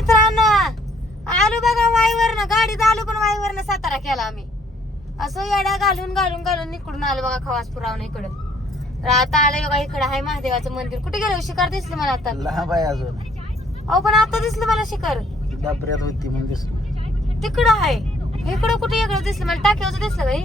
मित्रांनो आलो बघा वाईवरनं गाडीत आलो पण वाईवरनं सातारा केला आम्ही. असं येड्या घालून घालून घालून इकडून आलो बघा खवास पुरावून इकडं आता आलंय बघा इकडं आहे महादेवाचं मंदिर. कुठे गेलो? शिकार दिसलं मला आता. आहे अजून. अहो पण आता दिसलं मला शिकार. डबऱ्यात होती म्हणून दिसलं. तिकडं आहे इकडं कुठे इकडं दिसलं मला? टाक्यावचं दिसलं बाई.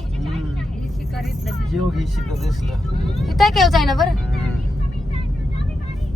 जीव घे शिकत दिसलं. हे टाक्यावचं आहे ना बरं.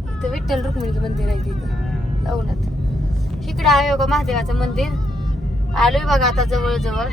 इथं विठ्ठल रुक्मिणीचं मंदिर आहे तिथं. लवणात इकडं आहे बघा महादेवाचं मंदिर. आलोय बघा आता जवळ जवळ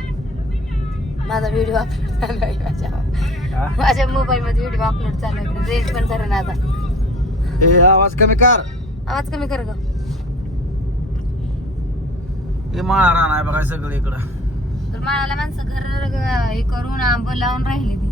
माझा व्हिडिओ अपलोड चालू आहे माझ्या? माझ्या मोबाईल मध्ये व्हिडिओ अपलोड चालू आहे. रेंज पण करेन आता. हे आवाज कमी कर. आवाज कमी कर ग. माळा रान आहे बघा सगळं इकडं. तर माळाला माणसं घर हे करून आंब लावून राहिले ती.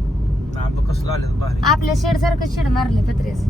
आंब कसलं आले भारी आपल्या शेड सारखं शेड मारले पत्र्याचं.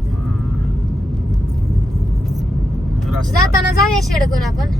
जाताना जाऊया शेड कोण आपण?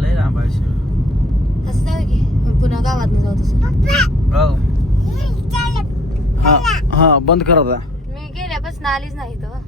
लय लांब आहे शेड. तसं जाऊ की. मग पुन्हा गावात जाऊ तसं. हो. हा हा बंद कर आता. मी गेल्यापासून आलीच नाही तर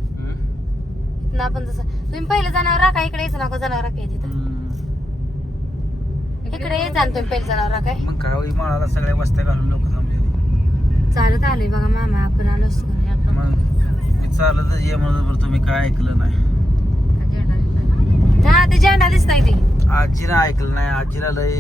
इथनं आपण तसं तुम्ही पहिलं जनावर राखा इकडे यायचं नका जनावर राखाय तिथं इकडे यायचं आणि तुम्ही पहिलं जनावर राखाय मग काय होई माळाला सगळ्या वस्त्या घालून लोक जमले चालत आलोय बघा मामा आपण आलो असतो मग मी चालतच ये म्हणत बरं तुम्ही काय ऐकलं नाही. ते झेंडा दिसताय ते. आजीनं ऐकलं नाही आजीला लय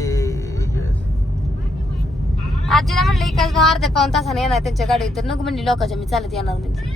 आजीला म्हणलं एकाच अर्ध्या पाऊन तासाने येणार त्यांच्या गाडीत तर नको म्हणली लोकांच्या मी चालत येणार म्हणजे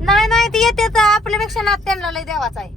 नाही नाही ते येते तर आपल्यापेक्षा नात त्यांना लय देवाचा आहे.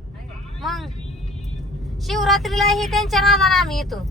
मग शिवरात्रीला ही त्यांच्या नादाने आम्ही येतो.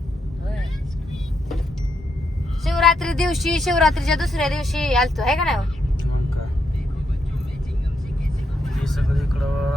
शिवरात्री दिवशी शिवरात्रीच्या दुसऱ्या दिवशी आलतो आहे का नाही हो?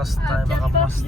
रस्ता आहे बघा मस्त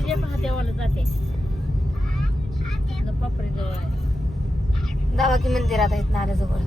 दावा की मंदिरात आहेत नाल्याजवळ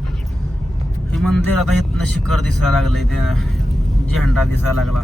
हे मंदिर आता इथनं शिखर दिसायला लागलंय ते झेंडा दिसायला लागला.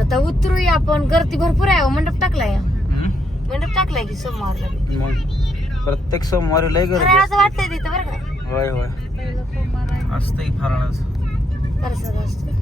आता उतरूया आपण. गर्दी भरपूर आहे मंडप टाकलाय. हम्म? मंडप टाकलाय की सोमवारला. मग प्रत्येक सोमवारी लय गर्दी असते. वाटतंय तिथं बरं का? होय होय. असतंय फराळाच परसाद असतो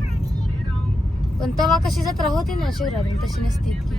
पण तेव्हा कशी जत्रा होती ना शिवरात्री तशी नसते इतकी.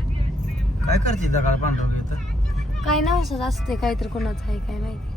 काय करते दगाड पांढरं इथं काय नवसच असते काहीतरी कोणाचं आहे काय माहिती.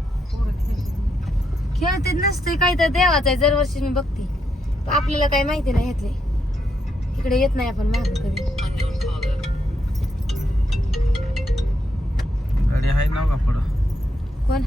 खेळते नसते काहीतरी देवाचं आहे दरवर्षी मी बघते. पण आपल्याला काय माहिती नाही ह्यातले. इकडे येत नाही आपण माग कधी. गाडी आहे ना का पुढं? कोण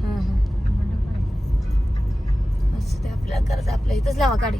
हा हा असं ते आपल्याला करायचं आपल्या इथंच लावा गाडी?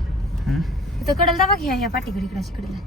इथं कडेला दाबा घ्या या पाठीकडे इकडे कडेला.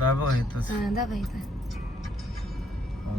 दाबा इथंच. हा दाबा इथं.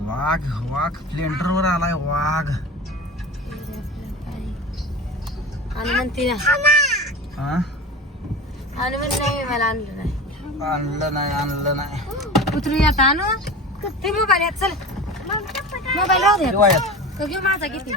वाघ वाघ स्प्लेंडर वर आलाय वाघ. आणि म्हणते ना हा? आणि नाही मला आणलं नाही. आणलं नाही आणलं नाही. उतरू आता आणू? ते मोबाईल यात चल. मोबाईल राहू दे. ठेवा यात. तो घेऊ माझा किती?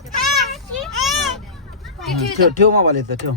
ठेव ठेव मोबाईल इथं ठेव.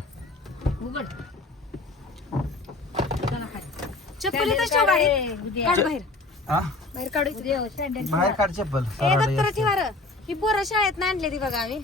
चप्पल इथंच ठेव गाडीत काढ बाहेर. हा? बाहेर काढू इथं. बाहेर काढ चप्पल. ए दप्तराची वार ही पोरं शाळेत आणली ती बघा आम्ही.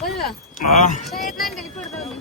बोल ना आ, शाळेत आणलेली पोरं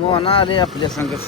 मोना आले आपल्या संगच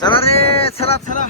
चला रे चला चला.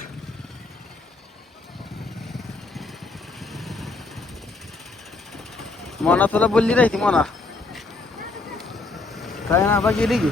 मोना तुला बोलली नाही ती मोना. काय ना बा गेली की.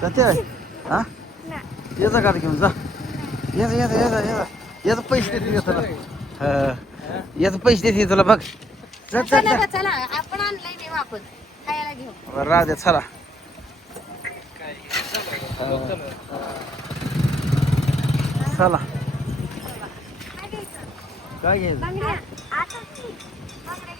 जाते आहे हा? याचा गाडी घेऊन जा. याचा याचा याचा याचा याचा पैसे देते तुला. हा. याचा पैसे देते तुला बघ. चल चल चला चल. आपण आणलंय नाही वापस. खायला घेऊ बरं, राहू दे चला. चला. काय घ्यायचं?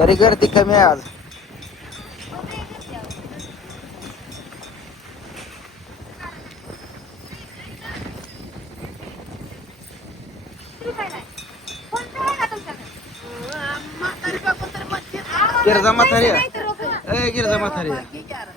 तरी गर्दी कमी आहे आज. गिरजा म्हातारी ए गिरजा म्हातारी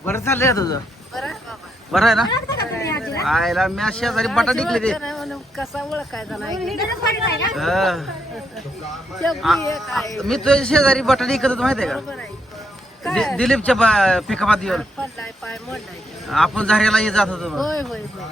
बरं चाललंय तुझं? बरं आहे ना? आयला मी शेजारी बटा टिकले ते. कसा ओळखायचा नाही. हा. शेवटी एक आहे. मी तुझ्या शेजारी बटाटे इकत होतो माहितीये का? बरोबर आहे. काय? दिलीपच्या बा- पिकापात येऊन पडलाय पाय मोडलाय. आपण झाऱ्याला जात होतो. होय होय होय.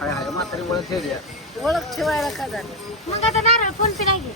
हाय हाय म्हातारी ओळख ठेवली आहे. ओळख ठेवायला का झालं? मग आता नारळ फोन पे नाही घे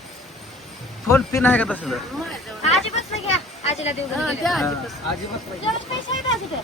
फोन पिन आहे का तसं आजी बस घ्या आजीला देऊ हा, घरी द्या गेल्यावर. आजीपासून. जेवढे पैसे आहेत आजीकडे.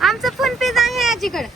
आमचं फोन पे आहे आजीकडे.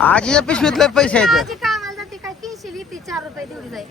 आजीच्या पिशवीतले पैसे आहेत. कामाला जाते काय तीनशे चार रुपये देऊन जाईल.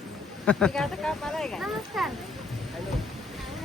नमस्कार.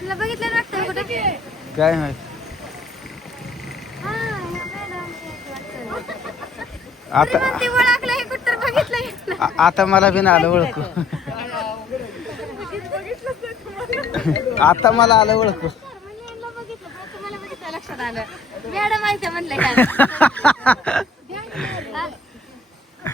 तुला बघितलं ना वाटतं कुठे? काय माहीत? हा, या मॅडम. आता ओळखलं हे कुठं आ- मला बी आलं ओळखू. आता मला आलं ओळखू. म्हणजे यांना बघितलं पण तुम्हाला बघितलं लक्षात आलं. मॅडम आहे ते म्हणलं.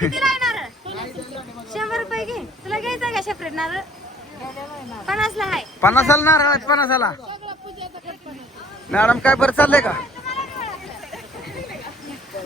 किती लागणार शंभर रुपये घे. तुला घ्यायचं का सेपरेट नारळ? पन्नासला आहे पन्नासाला नारळ आहेत पन्नासाला. मॅडम काय बरं चाललंय का?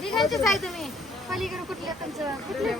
दिघांचेच आहे तुम्ही. पलीकडे कुठल्या तुमचं कुठले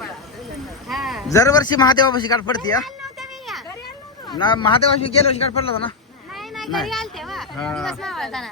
हा. दरवर्षी महादेवापाशी गाठ पडते हा? मी या. ना महादेवाशी गेल्या वर्षी गाठ पडला होता ना? नाही नाही नाही. घरी आलते वा. दिवस मावळताना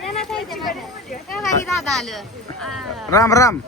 देण्यात आहे ते माझं. काय बाई दादा आलं. आ. राम राम.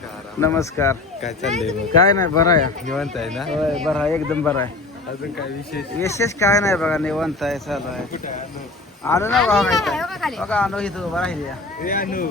नमस्कार. काय चाललंय मग? काय नाही बरं आहे. निवांत आहे ना? होय बरं आहे एकदम बरं आहे. अजून काय विशेष? विशेष काय नाही बघा निवांत आहे चालू आहे. कुठं आहे? आलो ना का खाली? बघा आलो इथं उभा राहिली ए अनु.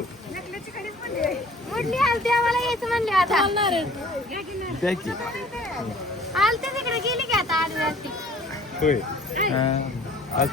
मुडली आलते आम्हाला यायचं म्हणले आता. द्या की. आलते तिकडे गेली की आता आली आलती होय. आज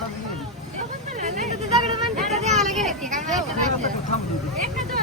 तिथे दगड म्हणते कधी आला घ्यायची काय माहिती. नाही. एक का दोन?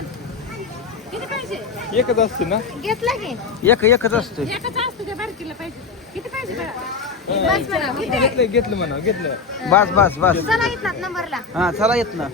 एकच असते ना? घेतला की? एक एकच असतो. एकच असतो त्या बारकीला पैसे किती बस म्हणा. किती घेतलं घेतलं म्हणा घेतलं. बस बस बस. चला घेतलात नंबरला. हा चला येत ना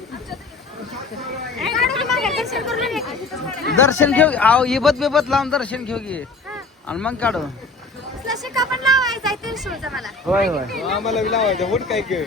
मागे दर्शन करून ये की. दर्शन घेऊ आहो इबत बिबत लावून दर्शन घेऊ की? हा. आणि मग काढू. असला शिक्का पण लावायचा आहे त्रिशूळचा मला. होय होय. आम्हाला बी लावायचं वड काय काय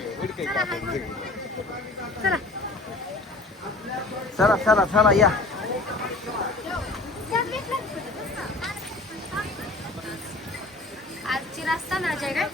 चला. चला चला चला या. रस्ता ना जय?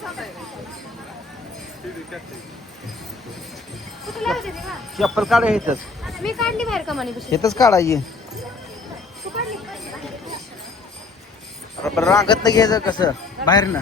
चप्पल काढा इथंच. मी काढली बाहेर कमानी इथंच काढायची रांगत घ्यायचं कसं? बाहेर ना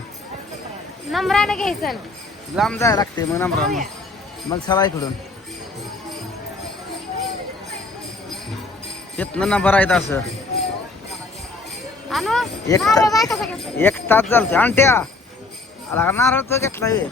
नंबरानं घ्यायचं लांब जायला लागते मग नंबरा मग. चला इकडून. इथनं नंबर आहेत असं. एक तास झालं आणट्या आला नारळ तो घेतला हे.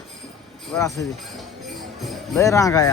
बरं असं दे. लय रांग हे.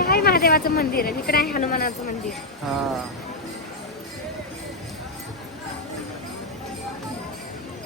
आहे महादेवाचं मंदिर आहे इकडे आहे हनुमानाचं मंदिर. हा.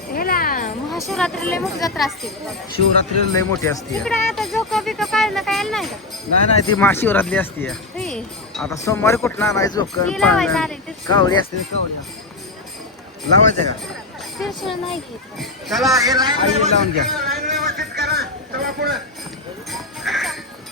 ह्याला महाशिवरात्रीला लय मोठी जत्रा असते. शिवरात्री लय मोठी असते. इकडे आता झोक बिक काढणं काय आलं नाही का? नाही नाही ती महाशिवरात्री असते. हे, आता सोमवारी कुठं नाही झोक ती लावायचं आले ते. कावडी असते कावडी लावायचं का? त्रिशूळ नाही घेत आई लावून घ्या.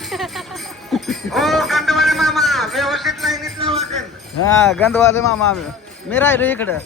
हा गंधवाले मामा मी राहिलो इकडं.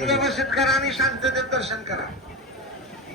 व्यवस्थित करा आणि शांततेत दर्शन करा.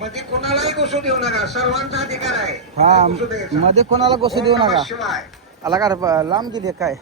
मध्ये कोणालाही घुसू देऊ नका. सर्वांचा अधिकार आहे. हा घुसू द्यायचा. मध्ये कोणाला गोष्ट देऊ नका. शिवाय. आला का लांब गेली काय?